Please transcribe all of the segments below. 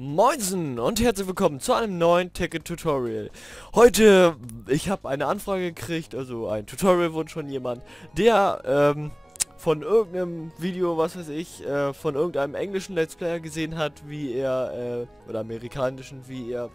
Moinsen und herzlich willkommen zu einem neuen Ticket Tutorial. Heute, ich habe eine Anfrage gekriegt, also ein Tutorial-Wunsch von jemand, der ähm, von irgendeinem Video, was weiß ich, äh, von irgendeinem englischen Let's Player gesehen hat, wie er, äh, oder amerikanischen, wie er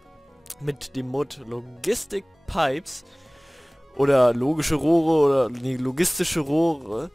mit dem Mod Logistic Pipes oder logische Rohre oder nee, logistische Rohre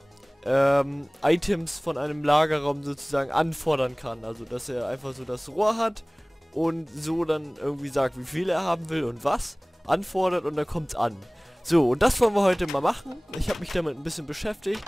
ähm, Items von einem Lagerraum sozusagen anfordern kann. Also dass er einfach so das Rohr hat und so dann irgendwie sagt, wie viel er haben will und was, anfordert und dann kommt's an. So, und das wollen wir heute mal machen. Ich habe mich damit ein bisschen beschäftigt.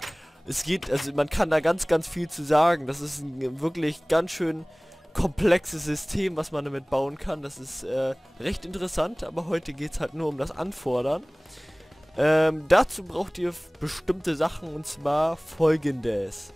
Es geht, also man kann da ganz, ganz viel zu sagen. Das ist ein wirklich ganz schön komplexes System, was man damit bauen kann. Das ist äh, recht interessant, aber heute geht es halt nur um das Anfordern. Ähm, dazu braucht ihr bestimmte Sachen und zwar folgendes.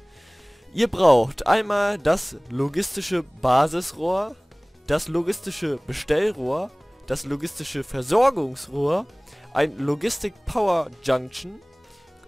Ihr braucht einmal das logistische Basisrohr, das logistische Bestellrohr, das logistische Versorgungsrohr, ein Logistic Power Junction,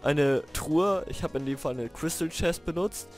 eine Truhe, ich habe in dem Fall eine Crystal Chest benutzt,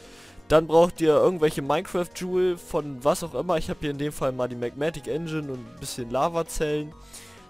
dann braucht ihr irgendwelche Minecraft Jewel von was auch immer, ich habe hier in dem Fall mal die Magmatic Engine und ein bisschen Lavazellen,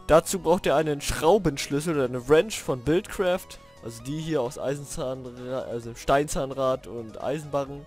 Dazu braucht ihr einen Schraubenschlüssel oder eine Wrench von Buildcraft. Also die hier aus Eisenzahnrad, also Steinzahnrad und Eisenbarren.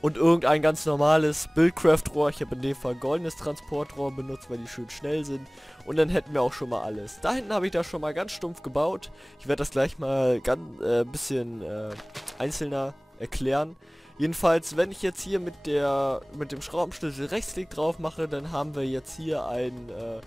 Und irgendein ganz normales Buildcraft-Rohr. Ich habe in dem Fall goldenes Transportrohr benutzt, weil die schön schnell sind. Und dann hätten wir auch schon mal alles. Da hinten habe ich das schon mal ganz stumpf gebaut. Ich werde das gleich mal ganz äh, bisschen äh, einzelner erklären. Jedenfalls, wenn ich jetzt hier mit der mit dem Schraubenschlüssel Rechtsklick drauf mache, dann haben wir jetzt hier ein äh,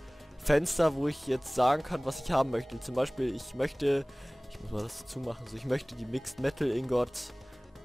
Fenster, wo ich jetzt sagen kann, was ich haben möchte. Zum Beispiel, ich möchte, ich muss mal das dazu machen, so ich möchte die Mixed Metal Ingots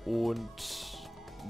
und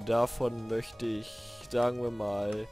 davon möchte ich, sagen wir mal,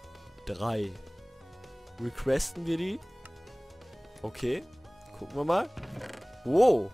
drei. Requesten wir die? Okay, gucken wir mal. Wow,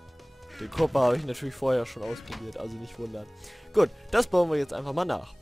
den Kopper habe ich natürlich vorher schon ausprobiert, also nicht wundern. Gut, das bauen wir jetzt einfach mal nach.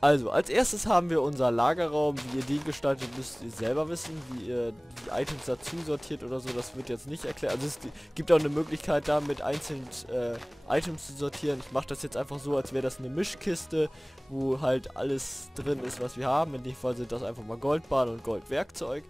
Also, als erstes haben wir unser Lagerraum. Wie ihr den gestaltet, müsst ihr selber wissen. Wie ihr die Items dazu sortiert oder so, das wird jetzt nicht erklärt. Also es gibt auch eine Möglichkeit, da mit einzelnen äh, Items zu sortieren. Ich mache das jetzt einfach so, als wäre das eine Mischkiste, wo halt alles drin ist, was wir haben. In dem Fall sind das einfach mal Goldbahn und Goldwerkzeug.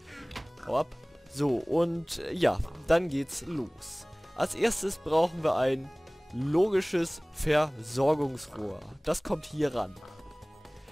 Hau ab. So, und äh, ja, dann geht's los. Als erstes brauchen wir ein logisches Versorgungsrohr. Das kommt hier ran.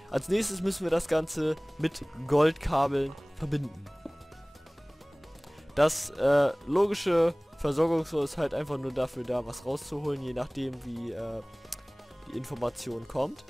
Als nächstes müssen wir das Ganze mit Goldkabeln verbinden. Das äh, logische Versorgungsrohr ist halt einfach nur dafür da, was rauszuholen, je nachdem wie äh, die Information kommt.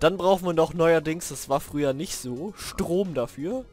Dann brauchen wir noch neuerdings, das war früher nicht so, Strom dafür.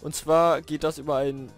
Und zwar geht das über ein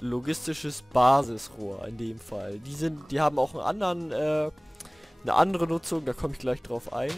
logistisches Basisrohr in dem Fall. Die sind, die haben auch einen anderen, äh, eine andere Nutzung, da komme ich gleich drauf ein.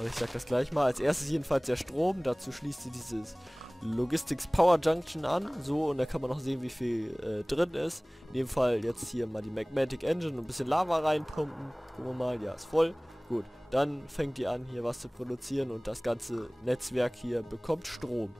Und ich sag das gleich mal. Als erstes jedenfalls der Strom. Dazu schließt sie dieses Logistics Power Junction an. So, und da kann man noch sehen, wie viel äh, drin ist. In dem Fall jetzt hier mal die Magmatic Engine und ein bisschen Lava reinpumpen. Gucken wir mal. Ja, ist voll. Gut, dann fängt die an, hier was zu produzieren und das ganze Netzwerk hier bekommt Strom.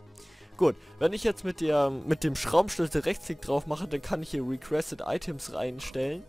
Gut, wenn ich jetzt mit, der, mit dem Schraubenschlüssel Rechtsklick drauf mache, dann kann ich hier Requested Items reinstellen.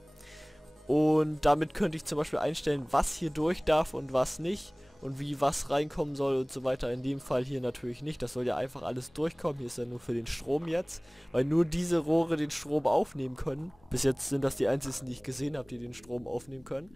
Und damit könnte ich zum Beispiel einstellen, was hier durch darf und was nicht und wie was reinkommen soll und so weiter. In dem Fall hier natürlich nicht. Das soll ja einfach alles durchkommen. Hier ist ja nur für den Strom jetzt. Weil nur diese Rohre den Strom aufnehmen können. Bis jetzt sind das die einzigen, die ich gesehen habe, die den Strom aufnehmen können.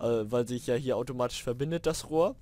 Äh, weil sich ja hier automatisch verbindet das Rohr.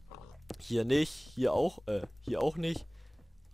Hier nicht, hier auch, äh, hier auch nicht.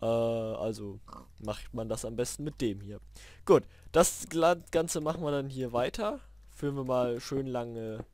Äh, also macht man das am besten mit dem hier. Gut, das Ganze machen wir dann hier weiter. Führen wir mal schön lange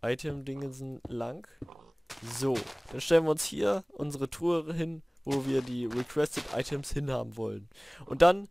Item-Dingen lang. So, dann stellen wir uns hier unsere Tour hin, wo wir die Requested Items hinhaben wollen. Und dann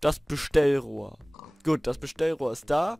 das Bestellrohr. Gut, das Bestellrohr ist da.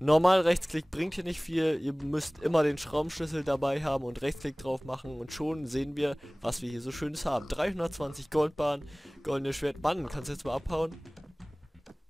Normal Rechtsklick bringt hier nicht viel. Ihr müsst immer den Schraubenschlüssel dabei haben und Rechtsklick drauf machen und schon sehen wir, was wir hier so schönes haben. 320 Goldbahn, goldene Schwert. Mann, kannst du jetzt mal abhauen?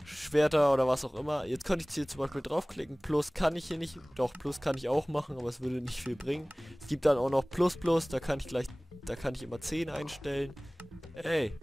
Schwerter oder was auch immer. Jetzt könnte ich hier zum Beispiel draufklicken. Plus kann ich hier nicht. Doch, Plus kann ich auch machen, aber es würde nicht viel bringen. Es gibt dann auch noch Plus Plus. Da kann ich gleich, da kann ich immer 10 einstellen. Ey.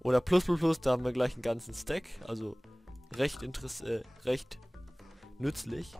Oder Plus Plus Plus, da haben wir gleich einen ganzen Stack. Also recht interess äh, recht nützlich.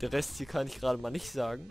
Der Rest hier kann ich gerade mal nicht sagen.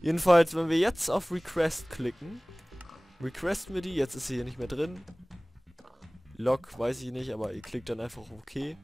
Jedenfalls, wenn wir jetzt auf Request klicken, requesten wir die, jetzt ist sie hier nicht mehr drin. Log weiß ich nicht, aber ihr klickt dann einfach OK.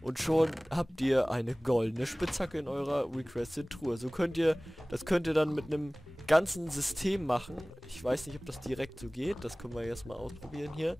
Und schon habt ihr eine goldene Spitzhacke in eurer Requested Truhe. So könnt ihr, das könnt ihr dann mit einem ganzen System machen. Ich weiß nicht, ob das direkt so geht. Das können wir jetzt mal ausprobieren hier.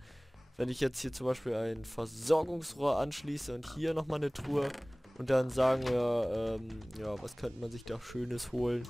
Wenn ich jetzt hier zum Beispiel ein Versorgungsrohr anschließe und hier nochmal eine Truhe und dann sagen wir, ähm, ja, was könnte man sich da Schönes holen.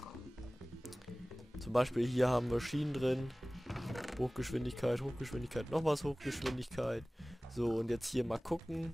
Zum Beispiel hier haben wir Schienen drin. Hochgeschwindigkeit, Hochgeschwindigkeit, noch was Hochgeschwindigkeit. So, und jetzt hier mal gucken.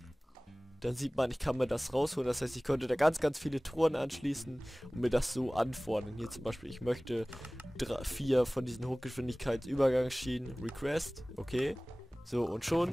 Dann sieht man, ich kann mir das rausholen. Das heißt, ich könnte da ganz, ganz viele Touren anschließen und mir das so anfordern. Hier zum Beispiel, ich möchte drei, vier von diesen Hochgeschwindigkeitsübergangsschienen. Request, okay. So, und schon,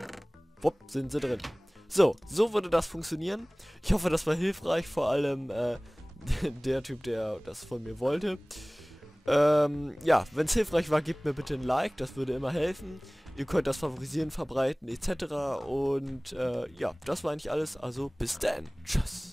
wupp, sind sie drin. So, so würde das funktionieren. Ich hoffe, das war hilfreich, vor allem äh, der Typ, der das von mir wollte. Ähm, ja, wenn es hilfreich war, gebt mir bitte ein Like, das würde immer helfen. Ihr könnt das favorisieren, verbreiten etc. Und äh, ja, das war eigentlich alles. Also bis dann. Tschüss.